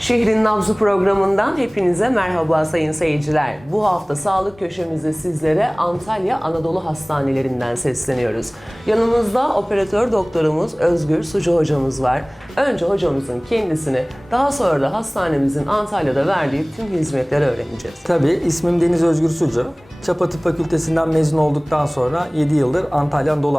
Şehrin Nabzı programından hepinize merhaba sayın seyirciler. Bu hafta sağlık köşemizde sizlere Antalya Anadolu Hastanelerinden sesleniyoruz. Yanımızda operatör doktorumuz Özgür Sucu hocamız var. Önce hocamızın kendisini, daha sonra da hastanemizin Antalya'da verdiği tüm hizmetleri öğreneceğiz. Tabii ismim Deniz Özgür Sucu. Çapa Tıp Fakültesinden mezun olduktan sonra 7 yıldır Antalya Anadolu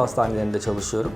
Hastanelerinde çalışıyorum.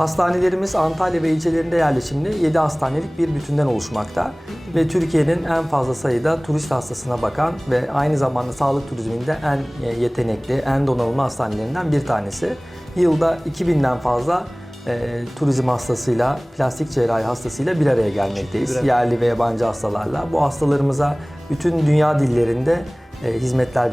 Hastanelerimiz Antalya ve ilçelerinde yerleşimli 7 hastanelik bir bütünden oluşmakta ve Türkiye'nin en fazla sayıda turist hastasına bakan ve aynı zamanda sağlık turizminde en e, yetenekli, en donanımlı hastanelerinden bir tanesi. Yılda 2000'den fazla e, turizm hastasıyla, plastik cerrahi hastasıyla bir araya gelmekteyiz. Yerli ve yabancı hastalarla. Bu hastalarımıza bütün dünya dillerinde e, hizmetler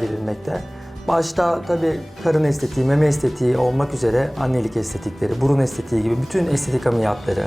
verilmekte. Başta tabii karın estetiği, meme estetiği olmak üzere annelik estetikleri, burun estetiği gibi bütün estetik ameliyatları,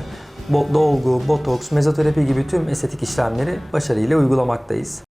dolgu, botoks, mezoterapi gibi tüm estetik işlemleri başarıyla uygulamaktayız.